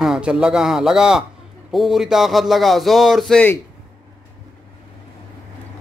हाँ चल लगा हाँ लगा। पूरी ताकत लगा ज़ोर से।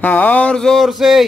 हाँ और ज़ोर से।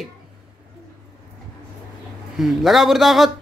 हम्म, लगा पूरी ताकत।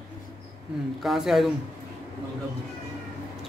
हम्म, कहाँ से आए तुम? मलकापुर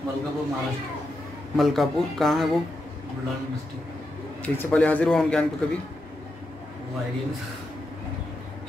मलकापुर महाराष्ट्र। मलकापुर कहाँ है वो? डिस्ट्रिक्ट इससे पहले हाजिर हुआ उनके यहाँ पे कभी?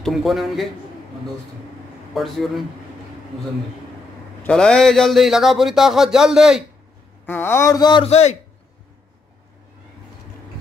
तुम कौन है उनके? दोस्त चले जल्दी लगा पूरी ताकत जल्दी। हाँ और ज़ोर से।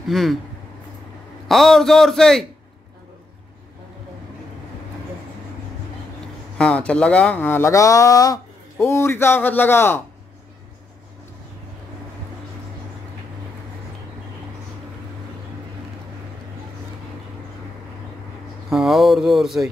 हम्म और ज़ोर से। हाँ चल लगा हाँ लगा, पूरी ताकत लगा। हाँ और ज़ोर से।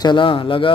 चला लगा।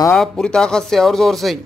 आप पूरी ताकत से और ज़ोर से ही।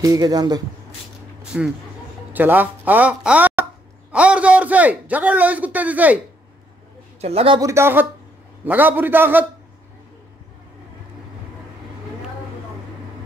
ठीक है जान दो। हम्म, चला। आ आ और ज़ोर से जकड़ लो इस कुत्ते से चल लगा पूरी ताकत। लगा पूरी ताकत।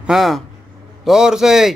हाँ ज़ोर से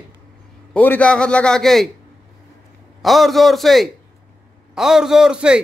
पूरी ताकत लगा के और ज़ोर से, और ज़ोर से,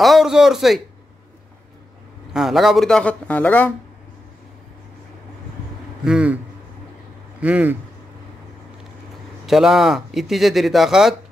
और ज़ोर से। हाँ लगा बुरी ताकत। हाँ लगा। हम्म हम्म। चला, इतनी से तेरी ताकत।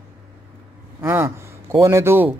हाँ कौन है तू?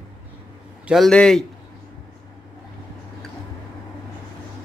चल दे।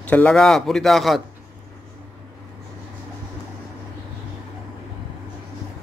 चल, लगा पूरी ताकत।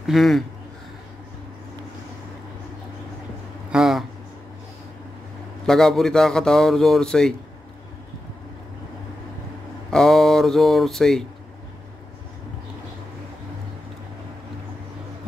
हम्म। हाँ। लगा पूरी ताकत और ज़ोर से ही। और ज़ोर से ही।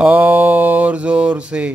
और ज़ोर से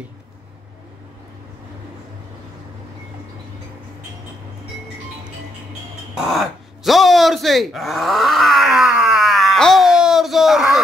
ज़ोर से और ज़ोर से।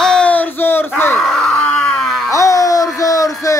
और ज़ोर से और ज़ोर से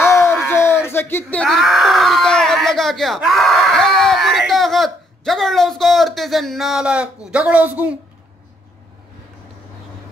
और ज़ोर से कितने दिन पूरी ताकत लगा क्या? लगा पूरी ताकत। झगड़ लो उसको और तेज नाला झगड़ो उसको।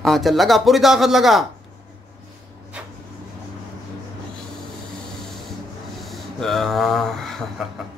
हाँ चल लगा पूरी ताकत लगा।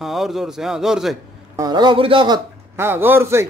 हाँ और ज़ोर से हाँ ज़ोर से। हाँ लगा पूरी ताकत। हाँ ज़ोर से।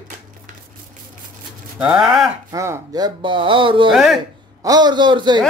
हाँ। जब्बा और ज़ोर से और ज़ोर से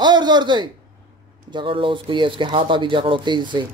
और ज़ोर से। जकड़ लो उसको ये उसके हाथा भी जकड़ो तेज से।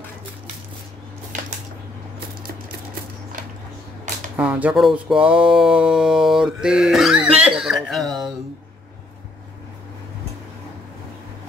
हाँ जकड़ो उसको और तेज जकड़ो उसको।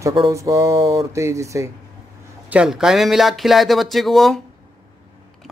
जकड़ो उसको और तेज से। चल काय में मिला खिलाए थे बच्चे को वो?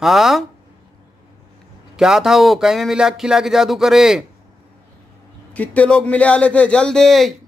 हाँ? क्या था वो? कहीं में मिला खिला के जादू करे? कितने लोग मिले आले थे? जल्दी।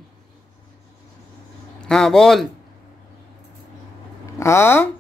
हाँ बोल। हाँ?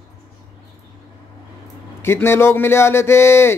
कितने लोग मिले आले थे?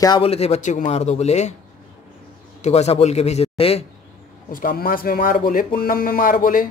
क्या बोले थे बच्चे को मार दो बोले? तेको ऐसा बोल के भेजे थे? उसका अम्मास में मार बोले पुन्नम में मार बोले।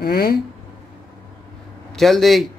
हम्म? चल दे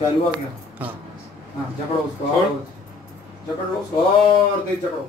चालू हुआ क्या? हाँ। हाँ जकड़ो उसको और जकड़ लो उसको और तेज जकड़ो।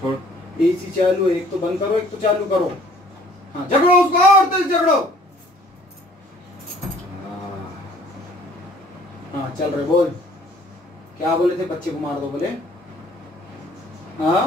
छोड़। एसी चालू एक तो बंद करो एक तो चालू करो। हाँ जकड़ो उसको और तेज जकड़ो। हाँ चल रहे बोल। क्या बोले थे बच्चे को मार दो बोले? हाँ?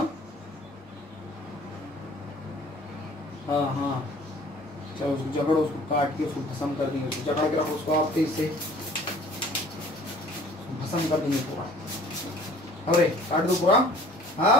हाँ हाँ। चलो उसको जकड़ो उसको काट के उसको भस्म कर देंगे उसको जकड़ के रखो उसको आप तेज से भस्म कर देंगे पूरा। अरे काट दो पूरा। हाँ?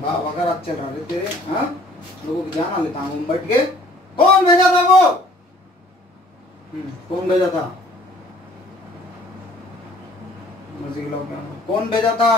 वाह वगैरह चल रहा है तेरे हाँ? लोगों की जान लेता हूँ बैठ के। कौन भेजा था वो? हम्म, कौन भेजा था? कौन भेजा था?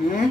हम्म?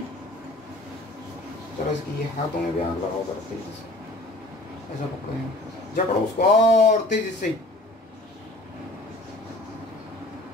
तरह से ये हाथों में भी आग लगाओ कर तेज़ी से ऐसा पकड़ो यहाँ जकड़ो उसको। और तेज़ी से।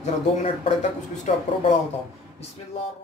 जरा दो मिनट पड़े तक उसको स्टॉप करो बड़ा होता हो। बिस्मिल्लाह।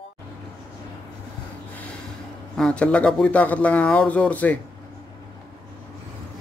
हाँ चल लगा पूरी ताकत लगा और ज़ोर से।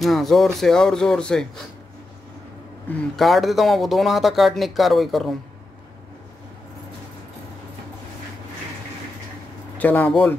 हाँ ज़ोर से और ज़ोर से। हम्म, काट देता हूँ वो दोनों हाथा काटने की कार्रवाई कर रहा हूँ। चल हाँ बोल।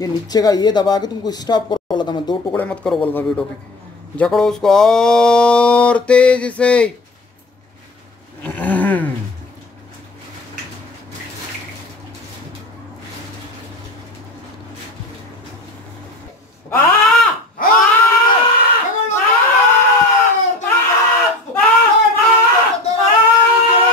ये नीचे का ये दबा के तुमको स्टॉप करो बोला था मैं, दो टुकड़े मत करो बोला था वीडियो के जकड़ो उसको और तेज से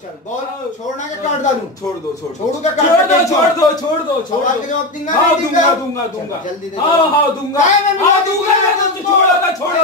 चल बोल छोड़ना के काट डालूं छोड़ दो छोड़ छोड़ू क्या छोड़ दो छोड़ दो छोड़ दो छोड़ दो। दूँगा हाँ दूँगा दूँगा? दूँगा जल्दी हाँ हाँ दूँगा। हाँ दूँगा है? छोड़ो ना छोड़ो।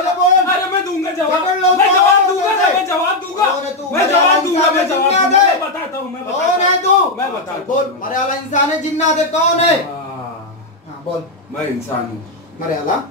अरे मैं दूँगा जवाब। मैं जवाब दूँगा मैं जवाब दूँगा। है? मैं जवाब दूँगा मैं जवाब है, दूँगा। मैं बताता हूँ मैं कौन है तू? हूँ मैं बताता हूँ। बोल मरे वाला इंसान है जिन्ना दे कौन है? हाँ, हाँ बोल। मैं इंसान हूँ। मरे वाला हाँ,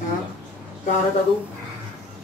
हाँ, कहाँ रहता तू?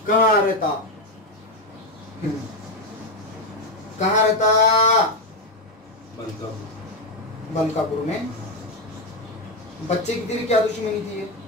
कहाँ रहता। कहाँ रहता? मलकापुर में। बच्चे की तेरी क्या दुश्मनी थी ये?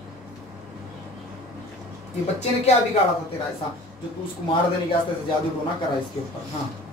बच्चे ने क्या बिगाड़ा था तेरा ऐसा, जो तू उसको मार देने के वास्ते जादू टोना करा इसके ऊपर? हाँ।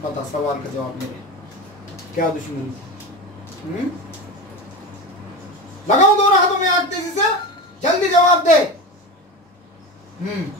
बता, सवाल का जवाब मेरे। क्या दुश्मनी थी? हम्म? लगाओ दोनों हाथों में आग तेज़ी से। जल्दी जवाब दे। हम्म।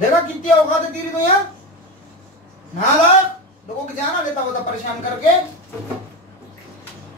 देखा कितनी औकात है तेरी तो यहाँ? नालायक। लोगों की जाना देता होता परेशान करके।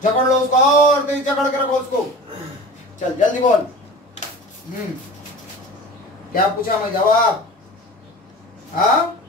जकड़ लो उसको और तेरी जकड़ के रखो उसको। चल, जल्दी बोल। हम्म। क्या पूछा मैं जवाब? हाँ?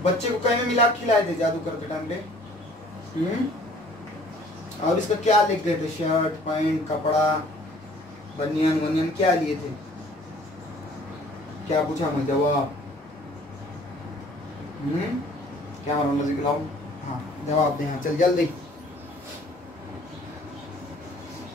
बच्चे को कहीं मिला खिलाए थे जादू करते टाइम पे? हम्म। और इसका क्या लिख गए थे? शर्ट, पैंट, कपड़ा, बनियान, वनियान क्या लिए थे? क्या पूछा मैं जवाब? क्या हमारा नज़र खिलाओ हाँ जवाब दे हाँ चल जल्दी।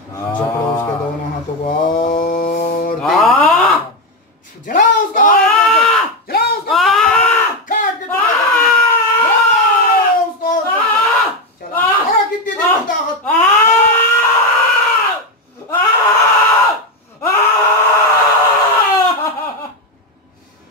जला उसके दोनों हाथों को और आ! जलाओ उसको जलाओ उसको काट के टुकड़े कर दो। जलाओ उसको चलो और कितनी देर की ताकत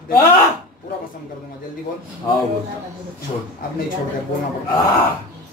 देखो, पूरा पसंद कर दूँगा जल्दी बोल हाँ बोल। छोड़। अब नहीं छोड़ कर बोलना पड़ता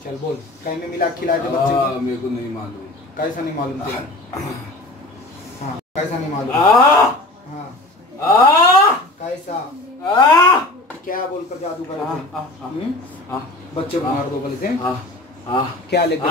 चल बोल। कहीं में मिला के खिलाए थे बच्चे हाँ, को। मेरे को नहीं मालूम। कैसा नहीं मालूम तेरा हाँ कैसा नहीं मालूम? आ! हाँ। कैसा? आ! क्या बोलकर जादू करे थे आ। हम्म? बच्चे को मार दो बोले थे। क्या लिख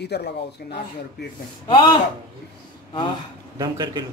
इधर लगाओ उसके नाक में और पीठ में। आ! आ! दम करके लो।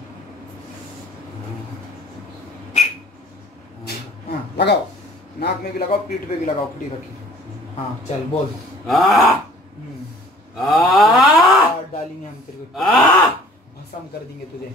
हाँ लगाओ। नाक में भी लगाओ पीठ पे भी लगाओ खुली रखी। हाँ। चल बोल। आ! हम्म। डालेंगे हम तेरे को। आ! भस्म कर देंगे तुझे।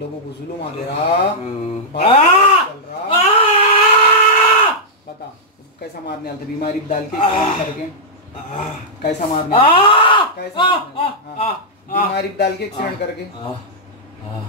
लोगों को जुलूम आ दे रहा चल रहा। बता कैसा मारने वाले बीमारी डाल के एक्सीडेंट करके। कैसा मारने कैसा हाँ। बीमारी डाल के एक्सीडेंट करके।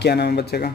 क्या नाम है बच्चे का?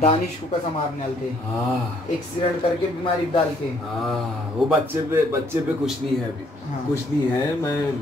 दानिश को कैसा मारने वाले थे एक्सीडेंट करके बीमारी डाल के हाँ वो बच्चे पे बच्चे पे कुछ नहीं है अभी। हाँ। कुछ नहीं है मैं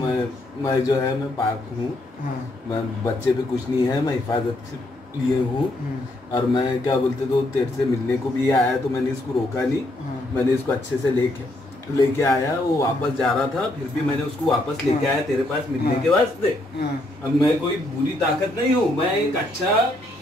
मैं मैं जो है मैं पाक हूँ। हाँ। मैं बच्चे पे कुछ नहीं है मैं हिफाजत से लिए हूँ। हम्म, और मैं क्या बोलते तो तेरे से मिलने को भी आया तो मैंने इसको रोका नहीं। हाँ। मैंने इसको अच्छे से लेके लेके आया वो वापस जा रहा था फिर भी मैंने उसको वापस लेके। आया तेरे पास मिलने। के वास्ते। हाँ अब मैं कोई बुरी ताकत नहीं हूँ मैं एक अच्छा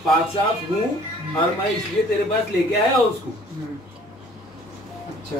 पाक साफ़ हूँ और मैं इसलिए तेरे पास लेके आया उसको। हम्म। अच्छा।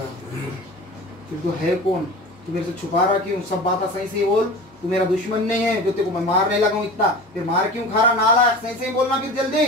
फिर तू है कौन? तू मेरे से छुपा रहा क्यों? सब बात सही से बोल। तू मेरा दुश्मन नहीं है जो तेरे को मैं मारने लगा हूँ इतना। फिर मार क्यों खा रहा? नाला सही से बोलना फिर जल्दी।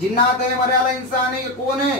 जिन्नात है मरे वाला इंसान है ये कौन है?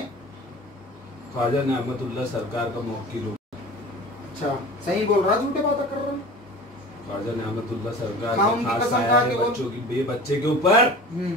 ख्वाजा नियामतुल्लाह सरकार का मौकिल हूँ अच्छा सही बोल रहा झूठे बात कर रहा ख्वाजा नियामतुल्लाह सरकार खास आया है बच्चों की बे बच्चे के ऊपर हम्म।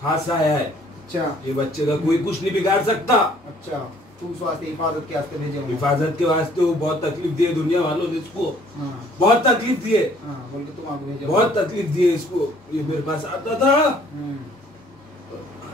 खास आया है। अच्छा। ये बच्चे का कोई कुछ नहीं बिगाड़ सकता। अच्छा तू हिफाजत के वास्ते भेजे हिफाजत के वास्ते वो बहुत तकलीफ़ दी है दुनिया वालों ने इसको। हाँ। बहुत तकलीफ़ दिए। हाँ बोल के तुम आगे भेजे। बहुत तकलीफ़ दी है इसको। ये मेरे पास आता था।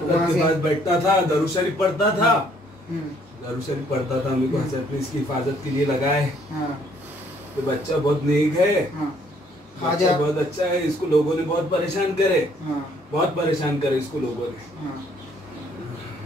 हज़रत के पास बैठता था दरू शरीफ पढ़ता था। हम्म, दरू शरीफ पढ़ता था मेरे को हज़रत ने इसकी हिफाजत के लिए लगाए हाँ। तो बच्चा बहुत नेक है। हाँ। बच्चा बहुत अच्छा है इसको लोगों ने बहुत परेशान करे। हाँ। बहुत परेशान करे इसको लोगों ने। हाँ।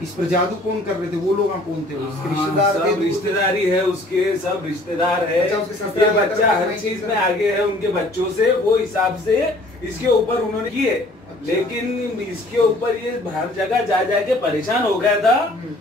इस पर जादू कौन कर रहे थे? वो लोग कौन थे? हाँ, रिश्तेदार सब रिश्तेदारी है उसके सब रिश्तेदार है। अच्छा, ये बच्चा हर चीज़ में आगे है उनके बच्चों से वो हिसाब से इसके ऊपर उन्होंने किए। अच्छा। लेकिन इसके ऊपर ये हर जगह जा जा के परेशान हो गया था। हम्म,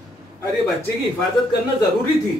अरे बच्चे की हिफाजत करना ज़रूरी थी।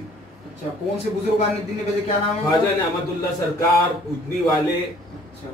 अच्छा कौन से बुज़ुर्ग आने दिन बजे क्या नाम है ख्वाजा? नहमतुल्ला सरकार उजनी वाले। अच्छा।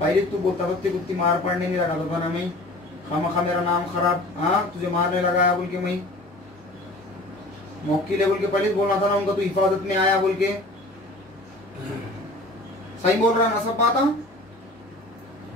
पहले तू बोलता था तेरे कुत्ती मार पड़ने नहीं लगा था ना मैं। खामा खा मेरा नाम खराब हाँ तुझे मारने लगाया बोल के मैं। मौकी बोल के पहले बोलना था ना उनका तू हिफाजत में आया बोल के। सही बोल रहा है ना सब बात हाँ?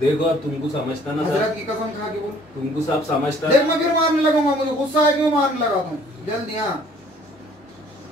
देखो अब तुमको समझता ना हज़रत की कसम खा के बोल। तुमको सब समझता। देख मैं फिर मारने लगूँगा मुझे गुस्सा है क्यों मारने लगा तुम? जल्दी हाँ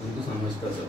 तुमको समझता सब।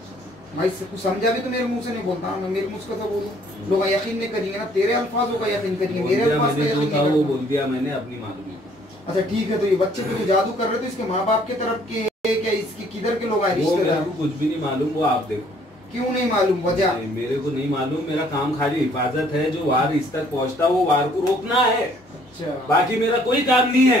भाई से कुछ समझा भी तो मेरे मुँह से नहीं बोलता। मैं मेरे मुँह से कैसे बोलूँ। लोग यकीन नहीं करेंगे ना तेरे अल्फाजों का यकीन करेंगे मेरे अल्फाज का यकीन नहीं वो बोल दिया मैंने अपनी मालूम अच्छा ठीक है तो ये बच्चे को जो जादू कर रहे थे इसके माँ बाप की तरफ़ के क्या इसके किधर के लोग आए रिश्तेदार? कुछ भी नहीं मालूम वो आप देखो। क्यों नहीं मालूम? वजह? मेरे को नहीं मालूम। मेरा काम खाली हिफाजत है। जो वार इस तक पहुँचता वो वार को रोकना है। अच्छा। बाकी मेरा कोई काम नहीं है।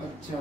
अच्छा।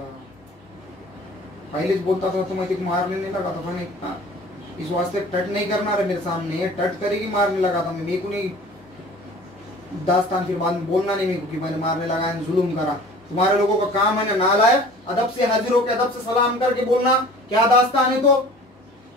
पहले बोलता था तो मैं को मारने नहीं लगा था नहीं। हाँ, इस वास्ते टट नहीं करना रहा मेरे सामने। टट करेगी मारने लगा था मैं। मेरे को नहीं दास्तान फिर बाद में बोलना नहीं मेरे को कि मैंने मारने लगा है जुलूम करा। तुम्हारे लोगों का काम है ना नालायक। अदब से हाजिर होकर अदब से सलाम करके बोलना। क्या दास्तान है तो?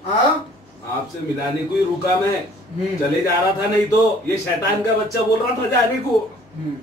हाँ? आपसे मिलाने को ही रुका मैं। हम्म। चले जा रहा था नहीं तो ये शैतान का बच्चा बोल रहा था जाने को हम्म।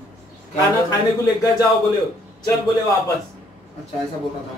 खाना खाने को लेकर जाओ बोले। चल बोले वापस। अच्छा ऐसा बोल रहा था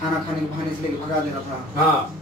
खाना खाने के बहाने से लेके भगा दे रहा था। हाँ।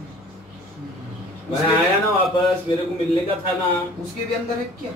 मैं आया ना वापस मेरे को मिलने का था ना। उसके भी अंदर है क्या?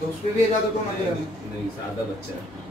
तो उसपे भी ज़्यादा कौन नहीं, नहीं सादा बच्चा है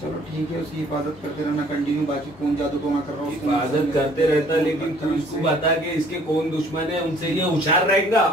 चलो ठीक है उसकी हिफाजत करते रहना कंटिन्यू बाकी कौन जादू टोना कर रहा है हिफाजत करते रहता लेकिन तू इसको बता के इसके कौन दुश्मन है उनसे ये होशियार रहेगा।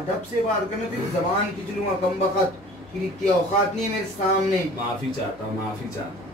अदब से बात करना तेरी जबान की चलूँगा कम बखत तेरी इतनी औकात नहीं है मेरे सामने। माफ़ी चाहता हूँ माफ़ी चाहता हूँ।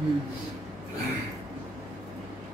हम्म।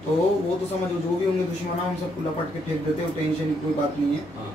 तो वो तो समझो जो भी होंगे दुश्मन उन सबको लपट के फेंक देते हो टेंशन की कोई बात नहीं है। हाँ।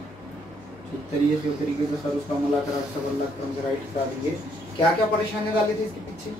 ठीक तरीके से तरीके से सर उसका मला करा सब अल्लाह राइट करा देंगे। क्या क्या परेशानी डाली थी इसके पीछे?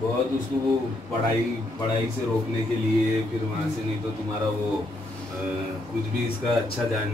बहुत उसको वो पढ़ाई पढ़ाई से रोकने के लिए फिर वहाँ से नहीं तो तुम्हारा वो अ, कुछ भी इसका अच्छा जान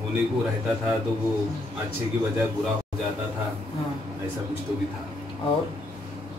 होने को रहता था तो वो अच्छे की बजाय बुरा हो जाता था हाँ ऐसा कुछ तो भी था और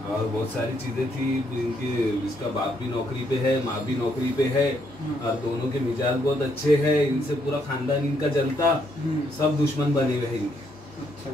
और बहुत सारी चीज़ें थी इनके इसका बाप भी नौकरी पे है माँ भी नौकरी पे है हम्म। और दोनों के मिजाज बहुत अच्छे हैं इनसे पूरा खानदान इनका जलता हम्म। सब दुश्मन बने हुए हैं इनके अच्छा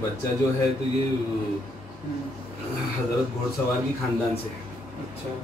बच्चा जो है तो ये हम्म। हज़रत घोड़सवार की खानदान से। है अच्छा।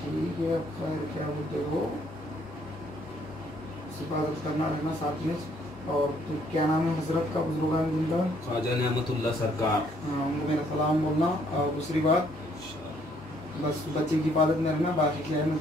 ठीक है खैर क्या बोलते हो? हिफाजत करना रहना साथ में। और तो क्या नाम है हज़रत का बुजुर्गान ज़िंदा ख्वाजा नहमतुल्ला सरकार। हाँ उनको मेरा सलाम बोलना। और दूसरी बात बस बच्चे की हिफाजत में रहना बाकी क्या है।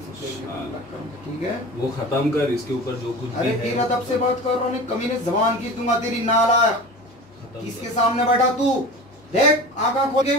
ठीक है? वो खत्म कर इसके ऊपर जो कुछ अरे तेरा तब से बात कर रहा हूँ कमी ने जबान की दूँगा तेरी नाला किसके सामने बैठा तू। देख आंखा खोल के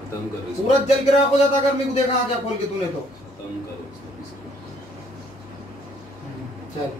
खत्म करो सूरज जल के राख हो जाता अगर मेरे को देखा आँखें खोल के तूने तो। खत्म करो। चल।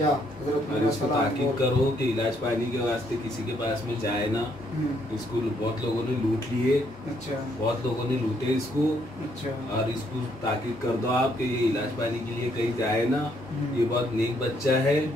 और इसको ताकीद करो कि इलाज पानी के वास्ते किसी के पास में जाए ना। हम्म, इसको बहुत लोगों ने लूट लिए। अच्छा। बहुत लोगों ने लूटे इसको। अच्छा। और इसको ताकीद कर दो आप कि ये इलाज पानी के लिए कहीं जाए ना। हम्म। ये बहुत नेक बच्चा है।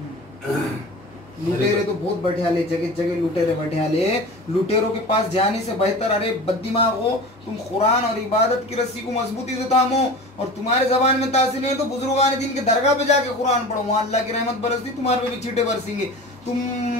लुटेरे तो बहुत बैठे जगह जगह लुटेरे बैठे लुटेरों के पास जाने से बेहतर अरे बददिमाग हो तुम कुरान और इबादत की रस्सी को मजबूती से थामो और तुम्हारे जबान में तासीर नहीं है तो बुजुर्गान दिन के दरगाह पे जाके कुरान पढ़ो। वहाँ अल्लाह की रहमत बरसती तुम्हारे पे भी छीटे बरसेंगे। तुम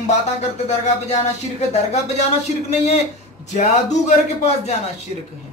बातें करते दरगाह पे जाना शिरक है दरगाह पे जाना शिरक नहीं है जादूगर के पास जाना शिरक है।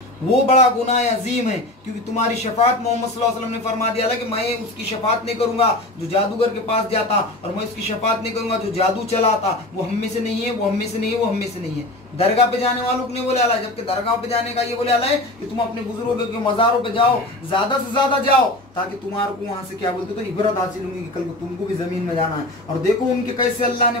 वो बड़ा गुनाह अजीम है, क्योंकि तुम्हारी शफात मोहम्मद वसल्लम ने फरमा दिया कि मैं उसकी शफात नहीं करूँगा जो जादूगर के पास जाता और मैं उसकी शफात नहीं करूँगा जो जादू चलाता। वो हम में से नहीं है, वो हम में से नहीं है, वो हम में से नहीं है। दरगाह पे जाने वालों को नहीं बोले अला जबकि दरगाह पे जाने का ये बोले है कि तुम अपने बुज़ुर्गों के मज़ारों पे जाओ, ज़्यादा से ज़्यादा जाओ, ताकि तुम्हारे को वहाँ से क्या बोलते तो इबरत हासिल होगी कि कल को तुमको भी ज़मीन में जाना है। और देखो उनके कैसे अल्लाह ने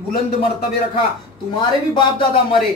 बुलंद मर्तबे रखा, तुम्हारे भी बाप दादा मरे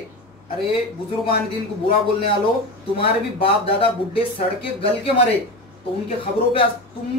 अरे बुजुर्गान दिन को बुरा बोलने वालो, तुम्हारे भी बाप दादा बुढ़े सड़के गल के मरे तो उनके खबरों पे आज तुम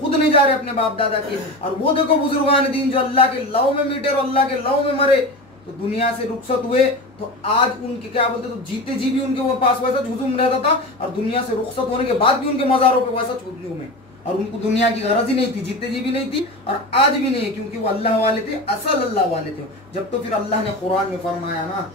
खुद नहीं जा रहे अपने बाप दादा के। और वो देखो बुजुर्गान दिन जो अल्लाह के लव में मिटे और अल्लाह के लव में मरे तो दुनिया से रुखसत हुए तो आज उनके, क्या बोलते तो जीते जी भी उनके पास वैसा हुजूम रहता था, और दुनिया से रुखसत होने के बाद भी उनके मज़ारों पे वैसा हुजूम है और उनको दुनिया की गरज ही नहीं थी, जीते जी भी नहीं थी, और आज भी नहीं है, क्योंकि वो अल्लाह वाले थे, असल अल्लाह वाले थे। जब तो फिर अल्लाह ने कुरान में फरमाया ना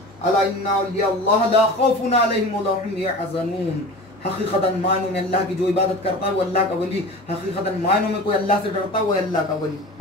मायनों में अल्लाह की जो इबादत करता है वो अल्लाह का वली हकीकतन मानो में कोई अल्लाह से डरता है वो अल्लाह का वली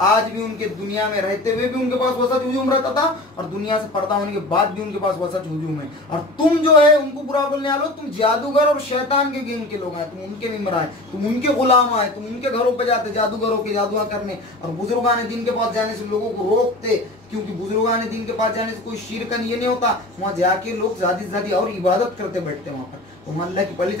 आज भी उनके दुनिया में रहते हुए भी उनके पास वसत हुजूम रहता था और दुनिया से पर्दा होने के बाद भी उनके पास वसत हुजूम है। और तुम जो है, उनको बुरा बोलने वाले तुम जादूगर और शैतान के गेम के लोग हैं। तुम उनके मिमरा है, तुम उनके गुलाम आए तुम उनके घरों पे जाते, जादूगरों के जादुआ करने। और बुजुर्गान दिन के पास जाने से लोगों को रोकते, क्योंकि बुजुर्गान दिन के पास जाने से कोई शिरकन ये नहीं होता। वहाँ जाके लोग ज़्यादा ज़्यादा और इबादत करते बैठते वहाँ पर। वहाँ अल्लाह की पलित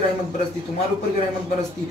रहमत बरसती, तुम्हारे ऊपर भी रहमत बरसती।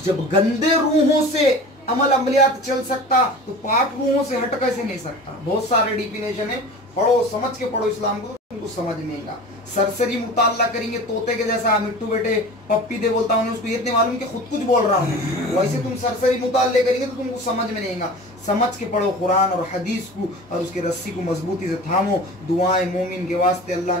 जब गंदे रूहों से अमल अमलियात चल सकता तो पाक रूहों से हट कैसे नहीं सकता? बहुत सारे डिफिनेशन है। पढ़ो, समझ के पढ़ो इस्लाम को तुमको समझ में आएगा। सरसरी मुताला करेंगे, तोते के जैसा मिट्टू बेटे पप्पी दे बोलता हूँ, उसको ये नहीं मालूम कि खुद कुछ बोल रहा हूँ। वैसे तुम सरसरी मुताले करेंगे तो तुमको समझ में नहीं आएगा। समझ के पढ़ो कुरान और हदीस को, और उसके रस्सी को मजबूती से थामो। दुआएँ मोमिन के वास्ते अल्लाह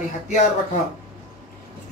ने हथियार रखा।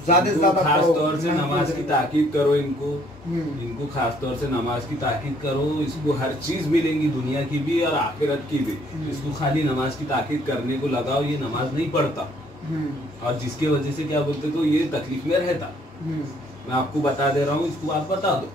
ज़्यादा से ज़्यादा खास तौर से नमाज़ की ताकीद करो इनको। हम्म। इनको खास तौर से नमाज़ की ताकीद करो इसको हर चीज़ मिलेंगी दुनिया की भी और आखिरत की भी। हम्म। इसको खाली नमाज़ की ताकीद करने को लगाओ ये नमाज़ नहीं पढ़ता। हम्म, और जिसके वजह से क्या बोलते तो ये तकलीफ़ में रहता। मैं आपको बता दे रहा हूँ इसको आप बता दो।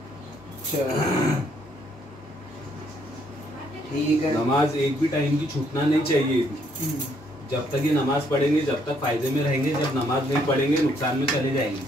ठीक है। नमाज़ एक भी टाइम की छूटना नहीं चाहिए। जब तक ये नमाज़ पढ़ेंगे जब तक फ़ायदे में रहेंगे जब नमाज़ नहीं पढ़ेंगे नुकसान में चले जाएँगे।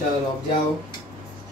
चलो अब जाओ।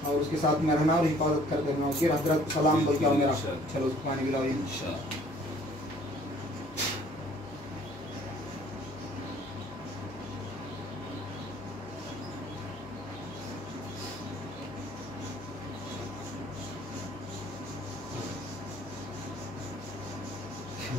और उसके साथ में रहना और हिफाजत कर देना उसकी हज़रत सलाम बोल के आओ मेरा चलो उसको पानी पिलाओ। इंशाल्लाह।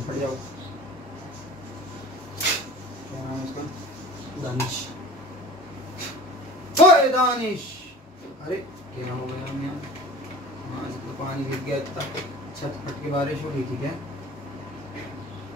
पड़ जाओ क्या नाम है उसका दानिश ओए दानिश अरे क्या हो गया हम यहाँ वहाँ से तो पानी गिर गया इतना छत फट के बारिश हो रही थी क्या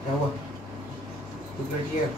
क्या हुआ right here.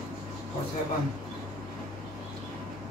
What's happened?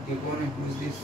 ये कौन है? Is this?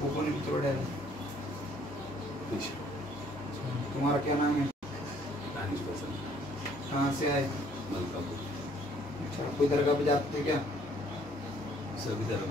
वो कौन है पीछे बैठा है? तुम्हारा क्या नाम है? दानिश पसंद कहाँ से आए? मलकापुर अच्छा कोई दरगाह पे जाते थे क्या? सभी तरह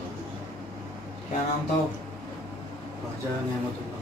क्या नाम था? ख्वाजा नियामतुल्लाह।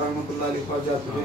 रहमतुल्लाह अलैह पास जाते थे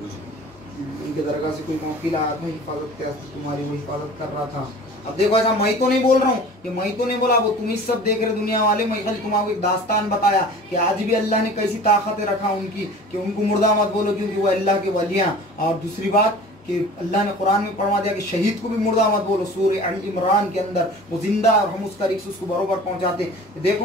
मुझे दरगाह से कोई मौकिल आया था हिफाजत के तुम्हारी वो हिफाजत कर रहा था? अब देखो ऐसा मैं तो नहीं बोल रहा हूँ ये मैं तो नहीं बोला वो तुम ही सब देख रहे दुनिया वाले। मैं खाली तुम्हारा एक दास्तान बताया कि आज भी अल्लाह ने कैसी ताकतें रखा उनकी कि उनको मुर्दा मत बोलो क्योंकि वो अल्लाह के वलियाँ। और दूसरी बात कि अल्लाह ने कुरान में पढ़वा दिया कि शहीद को भी मुर्दा मत बोलो सूर्य अल इमरान के अंदर। वो ज़िंदा और हम उसका रिक्स उसको बरोबर पहुंचाते। देखो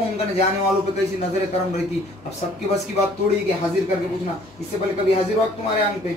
उनका जाने वालों पे कैसी नज़र करम रही थी। अब सबके बस की बात थोड़ी है कि हाजिर करके पूछना। इससे पहले कभी हाजिर वक्त तुम्हारे आंग पे?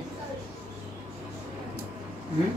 हम्म?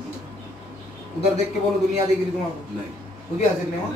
उधर देख के बोलो दुनिया देख रही तुम्हारे। नहीं। वो भी हाजिर नहीं हुआ?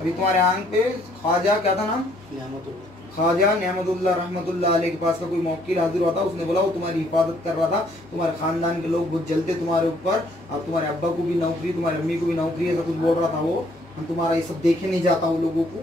अभी तुम्हारे आंग पे ख्वाजा क्या था नाम? ख्वाजा नियामतुल्लाह रहमतुल्लाह अलैह के पास का कोई मौकिल हाजिर हुआ था उसने बोला वो तुम्हारी हिफाजत कर रहा था। तुम्हारे खानदान के लोग बहुत जलते तुम्हारे ऊपर। और तुम्हारे अब्बा को भी नौकरी तुम्हारी अम्मी को भी नौकरी ऐसा कुछ बोल रहा था वो। हम तुम्हारा ये सब देखे नहीं जाता वो लोगों को।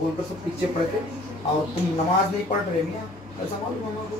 बोलकर सब पीछे पड़े थे और तुम नमाज़ नहीं पढ़ रहे मियाँ? ऐसा मालूम है को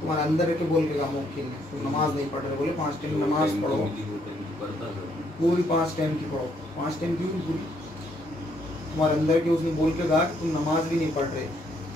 तुम्हारे अंदर के बोल के का मौकिल ने। तुम नमाज़ नहीं पढ़ रहे बोले पाँच टाइम नमाज़ पढ़ो। पूरी पाँच टाइम की पढ़ो। पाँच टाइम की पूरी। तुम्हारे अंदर के उसने बोल के कहा कि तुम नमाज़ भी नहीं पढ़ रहे।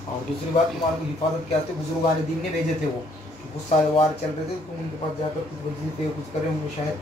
और दूसरी बात तुम्हारे को हिफाजत क्या थे बुज़ुर्ग आने दिन ने भेजे थे वो। कि बहुत सारे वार चल रहे थे तुम उनके पास जाकर कुछ वजीफे कुछ कर होंगे शायद।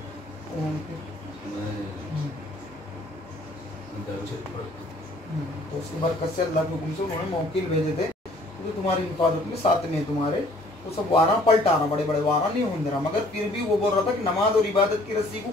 उनके मैं दर्द से पड़ता तो उसके बाद कस्य अल्लाह के हुक्म से उन्होंने मौकिल भेजे थे जो तुम्हारी हिफाजत में साथ में है तुम्हारे। तो सब वारा पलटा रहा बड़े बड़े वारा नहीं होने रहा मगर फिर भी वो बोल रहा था कि नमाज़ और इबादत की रस्सी को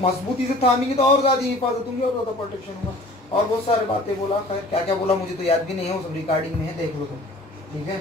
मजबूती से थामेंगे तो और ज़्यादा हिफाजत होंगी और ज़्यादा प्रोटेक्शन होगा। और बहुत सारे बातें बोला खैर क्या क्या बोला मुझे तो याद भी नहीं है वो सब रिकॉर्डिंग में है देख लो तुम। ठीक है?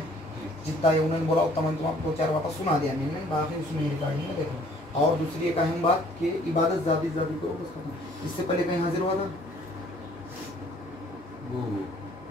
जितना ये उन्होंने बोला उतना मैंने दो चार बातें सुना दिया मैंने बाकी उसमें रिकॉर्डिंग में देखो। और दूसरी एक अहम बात कि इबादत ज़्यादा से ज़्यादा करो बस खत्म। इससे पहले कहीं हाजिर हुआ था? वो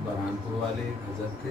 बरहानपुर वाले हज़रत थे।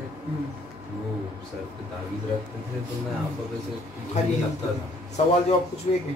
वो सर पे तावीज रखते थे तो मैं आप पे से खाली लगता था। सवाल जवाब कुछ हुए कि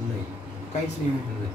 नहीं। कहीं से नहीं।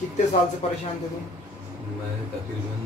कितने साल से परेशान थे तुम? मैं तकरीबन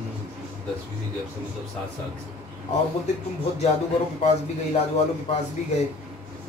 दसवीं जब से मतलब सात साल से। और बोलते तुम बहुत जादूगरों के पास भी गए इलाज वालों के पास भी गए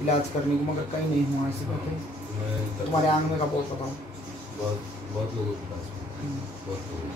इलाज करने को मगर कहीं नहीं हुआ ऐसे करके तुम्हारे आंग में का बहुत पता बहुत बहुत लोगों के पास बहुत लोगों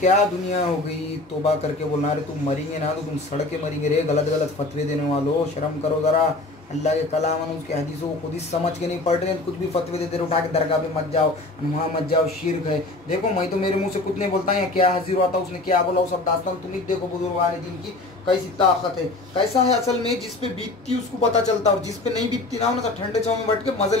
क्या दुनिया हो गई तोबा करके बोलना रे तुम मरेंगे ना तो तुम सड़क के मरेंगे रे गलत गलत फतवे देने वालों शर्म करो जरा। अल्लाह के कलाम उसके हदीसों को खुद ही समझ के नहीं पढ़ रहे, कुछ भी फतवे देते रहे उठा के दरगाह पे मत जाओ, वहाँ मत जाओ, शिरक है। देखो, मैं तो मेरे मुँह से कुछ नहीं बोलता या क्या हाजिर था उसने क्या बोला, वो सब दास्तान, तुम ही देखो बुज़ुर्ग वाले दिन की कैसी ताकत है। कैसा है असल में, जिस पे बीतती उसको पता चलता और जिस पे नहीं बीतती ना ना ठंडे छाव में बैठ के मज़े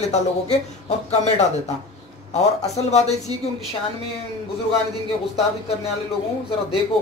लेता लोगों के, और कमेटा देता। और असल बात ऐसी है कि उनकी शान में बुजुर्गान दिन के गुस्ताखी करने वाले लोगों जरा देखो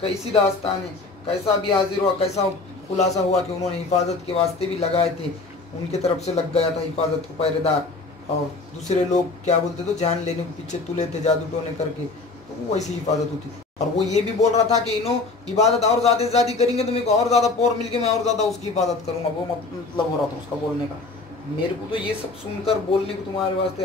कैसी दास्तान है, कैसा भी हाजिर हुआ, कैसा खुलासा हुआ कि उन्होंने हिफाजत के वास्ते भी लगाए थे। उनके तरफ़ से लग गया था हिफाजत को पहरेदार। और दूसरे लोग क्या बोलते तो जान लेने के पीछे तुले थे जादू टोने करके। तो वो वैसी हिफाजत होती। और वो ये भी बोल रहा था कि इनो, इबादत और ज़्यादा से ज़्यादा करेंगे तो मेरे को और ज़्यादा पोर मिल के मैं और ज़्यादा उसकी हिफाजत करूँगा। वो मतलब हो रहा था उसका बोलने का। मेरे को तो ये सब सुनकर बोलने को तुम्हारे वास्ते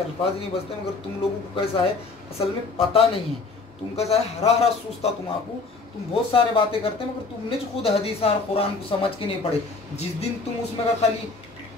अल्फाज नहीं बचते, मगर तुम लोगों को कैसा है, असल में पता नहीं है। तुम कैसा है हरा हरा सूझता आपको तुम बहुत सारे बातें करते, मगर तुमने खुद हदीसा और कुरान को समझ के नहीं पढ़े। जिस दिन तुम उसमें का खाली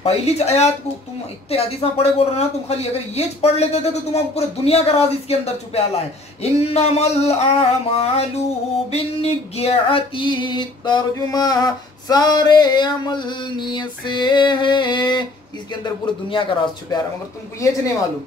पहली आयात को तुम इतने हदीसा पढ़े बोल रहे ना, तुम खाली अगर ये पढ़ लेते थे तो तुम्हारा पूरे दुनिया का राज इसके अंदर छुपे आला है तर्जुमा, सारे अमल से है। इसके अंदर पूरे दुनिया का राज छुपे आ रहा है। मगर तुमको ये नहीं मालूम।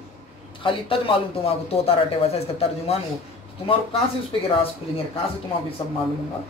खाली तज मालूम तुम्हारा तोता रटे वैसा इसका तर्जुमान वो तुम्हारा कहाँ से उस पर राज खुलेंगे? कहाँ से तुम्हारा सब मालूम होगा?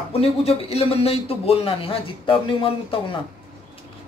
अपने को जब इल्म नहीं तो बोलना नहीं हाँ? जितना अपने को मालूम उतना बोलना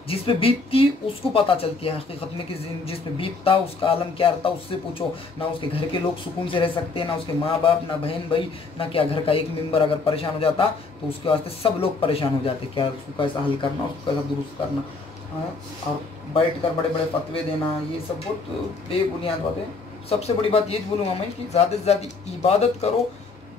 जिस पे बीतती उसको पता चलती है हकीकत में कि जिस पे बीतता उसका आलम क्या रहता उससे पूछो। ना उसके घर के लोग सुकून से रह सकते हैं ना उसके माँ बाप ना बहन भाई ना क्या घर का एक मेंबर अगर परेशान हो जाता तो उसके वास्ते सब लोग परेशान हो जाते क्या उसको कैसा हल करना उसको कैसा दुरुस्त करना हाँ, और बैठ कर बड़े बड़े फतवे देना ये सब बहुत बेबुनियाद बातें सबसे बड़ी बात ये बोलूँगा मैं कि ज़्यादा से ज़्यादा इबादत करो,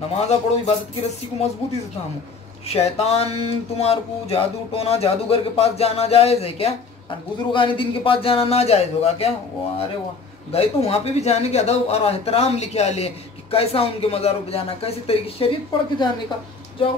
नमाजा पढ़ो, इबादत की रस्सी को मजबूती से थामो। शैतान तुम्हार को जादू टोना, जादूगर के पास जाना जायज़ है क्या? और बुजुर्गान दिन के पास जाना ना जायज़ होगा क्या? वो अरे वाह। गए तो वहाँ पे भी जाने के अदब और एहतराम लिखे आले हैं कि कैसा उनके मज़ारों पे जाना, कैसे तरीके शरीफ पढ़ के जाने का। जाओ,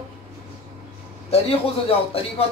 तरीक़ों से जाओ, तरीका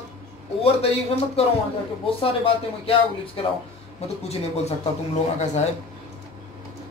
ओवर तरीके मत करो वहाँ जाके। बहुत सारे बातें मैं क्या बोलूँ, इसके अलावा मैं तो कुछ नहीं बोल सकता। तुम लोगों का है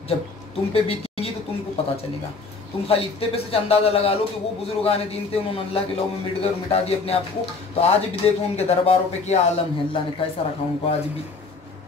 जब तुम पे बीतेंगी तो तुमको पता चलेगा। तुम खाली इतने पे से अंदाज़ा लगा लो कि वो बुज़ुर्ग आने दिन थे, उन्होंने अल्लाह के लोग में मिट गए और मिटा दिए अपने आप को। तो आज भी देखो उनके दरबारों पे क्या आलम है। अल्लाह ने कैसा रखा उनको आज भी।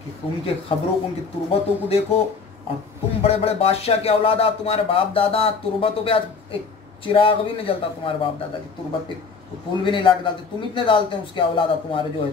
कि उनके खबरों को, उनकी तुरबतों को देखो। और तुम बड़े बड़े बादशाह के औलाद औलादा तुम्हारे बाप दादा तुरबतों पे आज एक चिराग भी नहीं जलता तुम्हारे बाप दादा की तुरबत पे। तो फूल भी नहीं ला के डालते। तुम इतने डालते हैं उसके औलादा तुम्हारे जो है।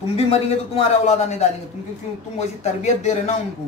तुम भी मरेंगे तो तुम्हारे औलादा नहीं डालेंगे। तुम क्योंकि तुम वैसी तरबियत दे रहे ना उनको।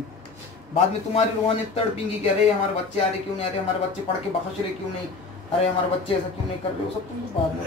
बाद में तुम्हारी रूहानियत तड़पेंगी कि अरे हमारे बच्चे आ रहे, क्यों नहीं अरे हमारे बच्चे पढ़ के बखश रहे, क्यों नहीं? अरे हमारे बच्चे ऐसा क्यों नहीं कर रहे हो? सब तुम बाद में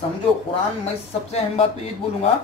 समझो, कुरान मैं सबसे अहम बात तो ये बोलूँगा।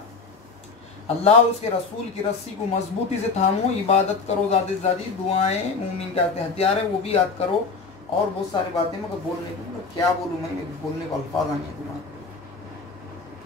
अल्लाह उसके रसूल की रस्सी को मजबूती से थामो, इबादत करो, ज़्यादा से ज़्यादा दुआएँ मुमिन के हथियार है, वो भी याद करो। और बहुत सारी बातें मगर बोलने को क्या बोलूँ मैं? मेरे बोलने को अल्फाज नहीं है दिमाग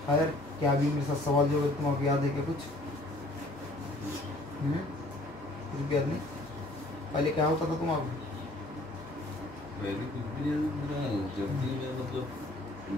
खैर, क्या भी मेरे साथ सवाल जो है तुम्हारा याद है क्या कुछ? हम्म? कुछ भी याद नहीं। पहले क्या होता था तुम्हारा पहले कुछ भी नहीं मेरा जब भी मैं मतलब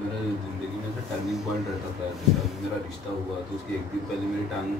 मेरा ज़िंदगी में ऐसा टर्निंग पॉइंट रहता था जब मेरा रिश्ता हुआ तो उसके एक दिन पहले मेरी टांग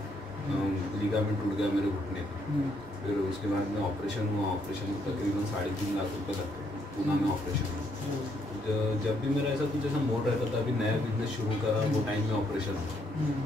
लिगामेंट टूट गया मेरे घुटने का हम्म, फिर उसके बाद में ऑपरेशन हुआ ऑपरेशन में तकरीबन साढ़े तीन लाख रुपए लगते पूना में ऑपरेशन हुआ। जब भी मेरा ऐसा कुछ ऐसा मोड रहता था अभी नया बिज़नेस शुरू करा वो टाइम में ऑपरेशन हुआ। हम्म,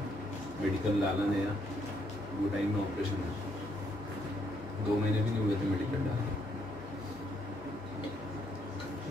मेडिकल लाला नया वो टाइम में ऑपरेशन हुआ। दो महीने भी नहीं हुए थे मेडिकल डाल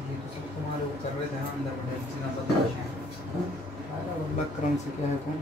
ये तो तुम्हारे वो कर रहे थे हाँ अंदर हैं। से क्या है तुम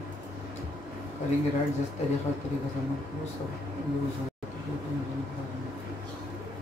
करेंगे राइट जिस तरीका तरीका से हम वो सब यूज़ हो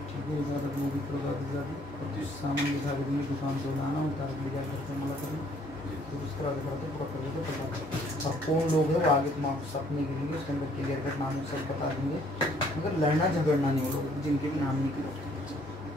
ठीक है ज़्यादा वो भी थोड़ा ज़्यादा और जिस सामान दिखा दुकान से लाना होता है जाकर के तो पूरा कर पता और कौन लोग है वो आगे तुम आपको सब नहीं गिनेंगे उसके अंदर क्लियर कट नाम सब बता देंगे। मगर लड़ना झगड़ना नहीं वो लोग जिनके भी नाम नहीं निकले।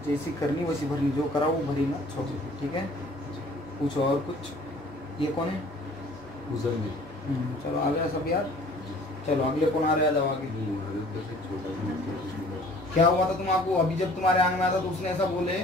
जैसी करनी वैसी भरनी। जो करा वो भरी ना छोड़ ठीक है? कुछ और कुछ? ये कौन है? उधर में। हम्म, चलो आ गया सब यार। चलो अगले कौन आ रहा है? छोटा क्या हुआ था तुम आपको अभी जब तुम्हारे आंग में आया था तो उसने ऐसा बोले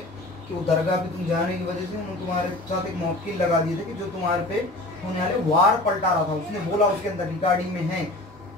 कि वो दरगाह पे तुम जाने की वजह से उन्होंने तुम्हारे साथ एक मौकील लगा दिए थे कि जो तुम्हारे पे होने वाले वार पलटा रहा था। उसने बोला उसके अंदर रिकॉर्डिंग में है।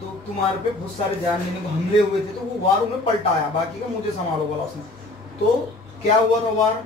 तो तुम्हारे पे बहुत सारे जान लेने को हमले हुए थे तो वो वार उन्हें पलटाया बाकी का मुझे संभालो बोला उसने। तो क्या हुआ था वार?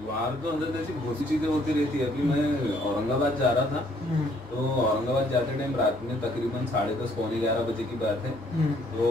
वार तो अंदर ऐसी बहुत सी चीज़ें होती रहती है। अभी मैं औरंगाबाद जा रहा था। हम्म, तो औरंगाबाद जाते टाइम रात में तकरीबन साढ़े दस पौने ग्यारह बजे की बात है। हम्म, तो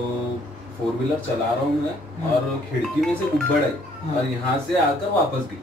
फोर व्हीलर चला रहा हूँ मैं और खिड़की में से उब्बड़ आई हाँ। और यहाँ से आकर वापस गई।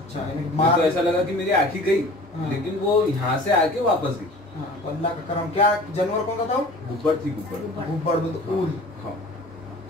अच्छा मुझे तो ऐसा लगा कि मेरी आँखी गई हाँ। लेकिन वो यहाँ से आके वापस गई। हाँ, तो अल्लाह का करम। क्या जानवर कौन सा था वो? गुब्बड़ थी गुब्बड़ बोलते ऊल। हाँ।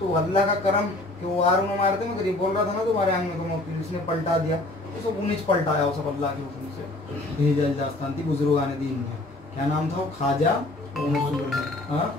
तो अल्लाह का करम कि वो उन्हें मारते मगर ये बोल रहा था ना तुम्हारे आंग में को मौकी उसने पलटा दिया। तो सब उन्हीं पलटाया वो सब अल्लाह के हुक्म से। भेजा दास्तान थी बुज़ुर्ग आने में। क्या नाम था वो? खाजा हाँ?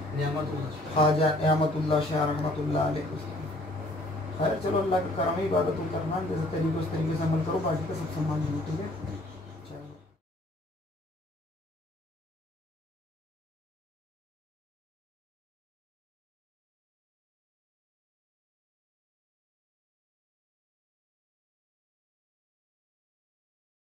शाह खैर, चलो अल्लाह का करम इबादत करना, जैसे तरीके उस तरीके से अमल करो, बाकी का सब सम्मान ठीक है?